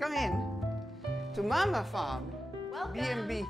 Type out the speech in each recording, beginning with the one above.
Come in to Mama Farm, Welcome. B&B.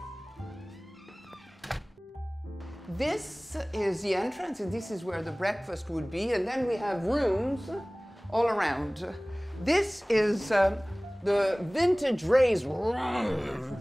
This is the entrance, and this is where the breakfast would be, and then we have rooms all around. This is uh, the vintage raised room.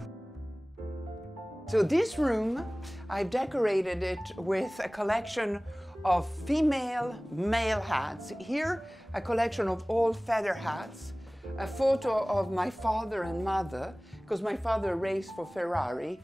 So this room, I've decorated it with a collection of female male hats. Here, a collection of old feather hats, a photo of my father and mother, because my father raced for Ferrari.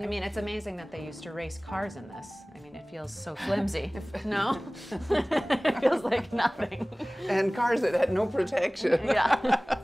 I mean, it's amazing that they used to race cars in this. I mean, it feels so flimsy. no? it feels like nothing. And cars that had no protection. Yeah.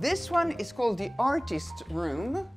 This one is called the artist room.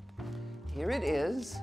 Here it is.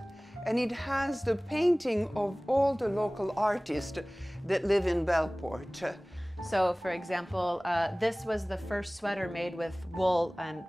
And it has the painting of all the local artists that live in Bellport. So, for example, uh, this was the first sweater made with wool and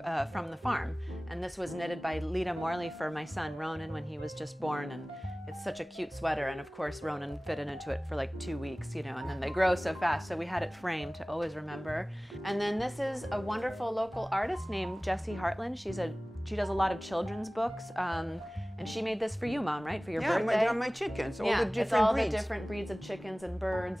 uh, from the farm, and this was knitted by Lita Morley for my son Ronan when he was just born, and it's such a cute sweater. And of course, Ronan fitted into it for like two weeks, you know, and then they grow so fast. So we had it framed to always remember. And then this is a wonderful local artist named Jessie Hartland. She's a she does a lot of children's books. Um, and she made this for you, Mom, right? For your Yeah, birthday. my, my chickens, all yeah, the it's different all breeds. the different breeds of chickens and birds.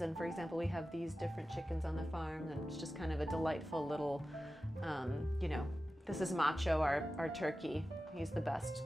And for example, we have these different chickens on the farm, and it's just kind of a delightful little, um, you know. This is Macho, our, our turkey. He's the best.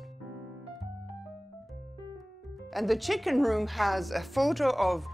And the chicken room has a photo of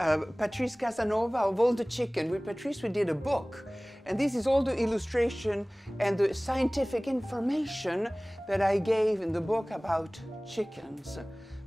uh, Patrice Casanova of all the chicken. With Patrice, we did a book. And this is all the illustration and the scientific information that I gave in the book about chickens.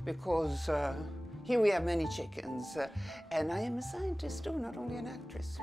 Because uh, here we have many chickens. Uh, and I am a scientist too, not only an actress.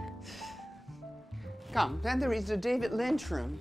Come, then there is the David Lynch room.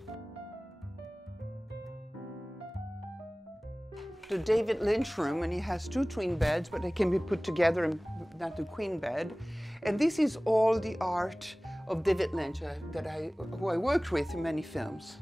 the David Lynch room, and he has two twin beds, but they can be put together and not the queen bed. And this is all the art of David Lynch uh, that I, who I worked with in many films.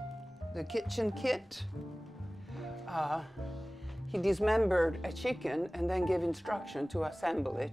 The kitchen kit. Uh, he dismembered a chicken and then gave instruction to assemble it.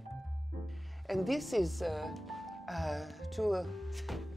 And this is uh, uh, two uh,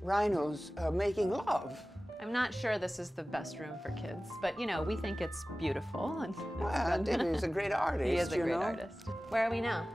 rhinos uh, making love. I'm not sure this is the best room for kids, but you know, we think it's beautiful. And Well, David is a great artist. he is a great know? artist. Where are we now?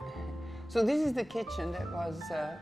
So this is the kitchen that was, uh,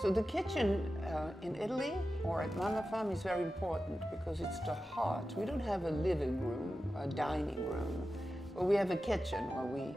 so the kitchen uh, in Italy or at Mama Farm is very important because it's the heart. We don't have a living room, a dining room, but we have a kitchen where we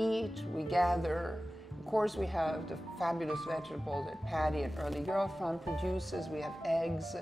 eat, we gather. Of course, we have the fabulous vegetables that Patty and Early Girl Farm produces. We have eggs,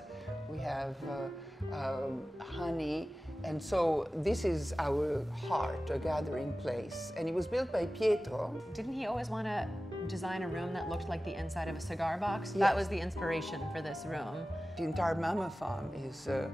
we have uh, um, honey, and so this is our heart, a gathering place. And it was built by Pietro, Didn't he always want to design a room that looked like the inside of a cigar box? Yes. That was the inspiration for this room. The entire Mama Farm is uh,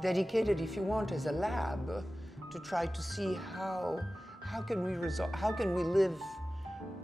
dedicated, if you want, as a lab to try to see how how can we resol- how can we live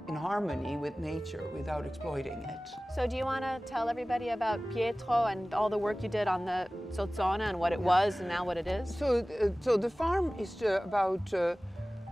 in harmony with nature without exploiting it. So do you want to tell everybody about Pietro and all the work you did on the Zozzona and what it was and now what it is? So, uh, so the farm is uh, about uh,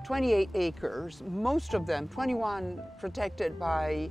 28 acres, most of them, 21 protected by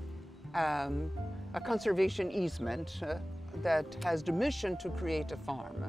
um, a conservation easement uh, that has the mission to create a farm.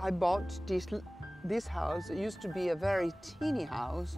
I bought this, this house. It used to be a very teeny house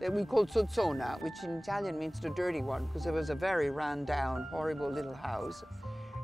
that we called Sozzona, which in Italian means the dirty one, because it was a very run down, horrible little house.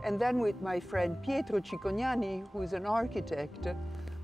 And then with my friend Pietro Cicognani, who is an architect,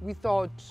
we thought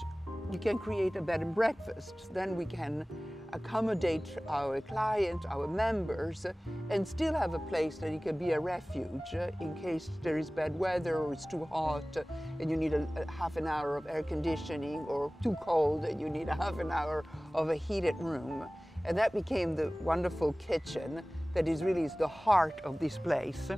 you can create a bed and breakfast. Then we can accommodate our client, our members, and still have a place that it can be a refuge uh, in case there is bad weather or it's too hot and you need a, a half an hour of air conditioning or too cold and you need a half an hour of a heated room. And that became the wonderful kitchen that is really is the heart of this place.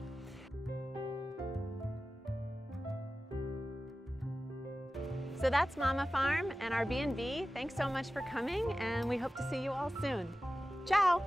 So that's Mama Farm and our B&B. Thanks so much for coming and we hope to see you all soon. Ciao!